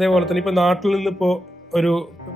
അതേപോലെ തന്നെ ഇപ്പൊ നാട്ടിൽ നിന്ന് ഇപ്പോ ഒരു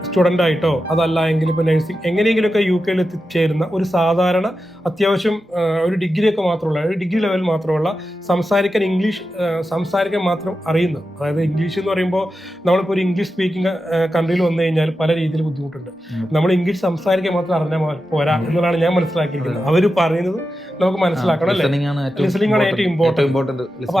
സ്റ്റുഡന്റ് ആയിട്ടോ അതല്ല എങ്കിൽ ഇപ്പോൾ നഴ്സിംഗ് എങ്ങനെയെങ്കിലുമൊക്കെ യു കെയിൽ എത്തിച്ചേരുന്ന ഒരു സാധാരണ അത്യാവശ്യം ഒരു ഡിഗ്രി ഒക്കെ മാത്രമുള്ള ഒരു ഡിഗ്രി ലെവൽ മാത്രമുള്ള സംസാരിക്കാൻ ഇംഗ്ലീഷ് സംസാരിക്കാൻ മാത്രം അറിയുന്ന അതായത് ഇംഗ്ലീഷ് എന്ന് പറയുമ്പോൾ നമ്മളിപ്പോൾ ഒരു ഇംഗ്ലീഷ് സ്പീക്കിംഗ് കൺട്രിയിൽ വന്നു കഴിഞ്ഞാൽ പല രീതിയിൽ ബുദ്ധിമുട്ടുണ്ട്. നമ്മൾ ഇംഗ്ലീഷ് സംസാരിക്കാൻ മാത്രം അറിഞ്ഞാൽ പോരാ എന്നുള്ളതാണ് ഞാൻ മനസ്സിലാക്കിയിരിക്കുന്നത്. അവർ പറയുന്നത് നമുക്ക് മനസ്സിലാക്കണം അല്ലേ? ലിസണിംഗ് ആണ് ഏറ്റവും ഇമ്പോർട്ടന്റ് അപ്പോൾ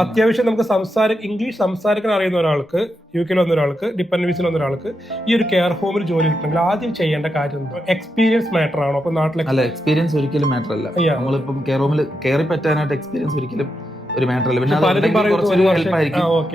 അത്യാവശ്യം നമുക്ക് സംസാര ഇംഗ്ലീഷ് സംസാരിക്കാൻ അറിയുന്ന ഒരാൾക്ക് യു കെയിൽ വന്ന ഒരാൾക്ക് ഡിപ്പെൻഡ് വിസിൽ വന്ന ഒരാൾക്ക് ഈ ഒരു കെയർ ഹോമിൽ ജോലി കിട്ടണമെങ്കിൽ ആദ്യം ചെയ്യേണ്ട കാര്യം എക്സ്പീരിയൻസ് മാറ്റർ ആണോ? അപ്പൊ നാട്ടിലെ അല്ല എക്സ്പീരിയൻസ് ഒരിക്കലും മാറ്റർ അല്ല. നമ്മളിപ്പം കെയർ ഹോമിൽ കയറി പറ്റാനായിട്ട് എക്സ്പീരിയൻസ് ഒരിക്കലും ഒരു മാറ്റർ അല്ല. പിന്നെ പക്ഷെ കുറച്ചൊരു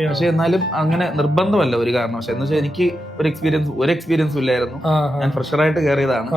പക്ഷെ എന്നാലും അങ്ങനെ നിർബന്ധമല്ല ഒരു കാരണം. എന്ന് വെച്ചാൽ എനിക്ക് ഒരു എക്സ്പീരിയൻസ് ഒരു എക്സ്പീരിയൻസും ഇല്ലായിരുന്നു. ഞാൻ ഫ്രഷർ ആയിട്ട് കയറിയതാണ്.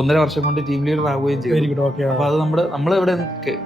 ഒന്നര വർഷം കൊണ്ട് ടീം ലീഡർ ആവുകയും ചെയ്തു. അപ്പൊ അത് നമ്മുടെ നമ്മൾ ഇവിടെ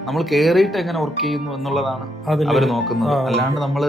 നമ്മൾ കയറിയിട്ട് എങ്ങനെ വർക്ക് ചെയ്യുന്നു എന്നുള്ളതാണ് അവർ നോക്കുന്നത്. അല്ലാണ്ട് നമ്മൾ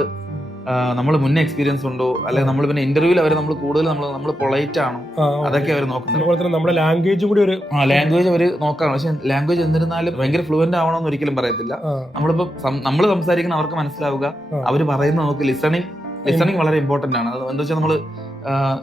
നമ്മൾ മുന്നേ എക്സ്പീരിയൻസ് ഉണ്ടോ? അല്ലെങ്കിൽ നമ്മൾ പിന്നെ ഇന്റർവ്യൂവിൽ അവർ നമ്മൾ കൂടുതൽ നമ്മൾ നമ്മൾ പൊളൈറ്റ് ആണോ. അതൊക്കെ അവർ നോക്കുന്നത് അതുപോലെ തന്നെ നമ്മുടെ ലാംഗ്വേജ് കൂടി ഒരു ആ ലാംഗ്വേജ് അവർ നോക്കാണ്. പക്ഷെ ലാംഗ്വേജ് എന്നിരുന്നാലും ഭയങ്കര ഫ്ലുവന്റ് ആവണമെന്ന് ഒരിക്കലും പറയത്തില്ല. നമ്മളിപ്പോ നമ്മൾ സംസാരിക്കുന്ന അവർക്ക് മനസ്സിലാവുക. അവർ പറയുന്ന നമുക്ക് ലിസണിങ് ലിസണിങ് വളരെ ഇമ്പോർട്ടന്റ് ആണ്. എന്താ വെച്ചാൽ നമ്മൾ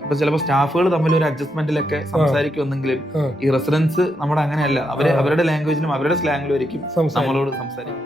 ഇപ്പൊ ചിലപ്പോൾ സ്റ്റാഫുകൾ തമ്മിൽ ഒരു അഡ്ജസ്റ്റ്മെന്റിലൊക്കെ സംസാരിക്കുമെന്നെങ്കിലും ഈ റെസിഡൻസ് നമ്മുടെ അങ്ങനെയല്ല. അവർ. അവരുടെ ലാംഗ്വേജിലും അവരുടെ സ്ലാങ്ങിലും ആയിരിക്കും നമ്മളോട് സംസാരിക്കും.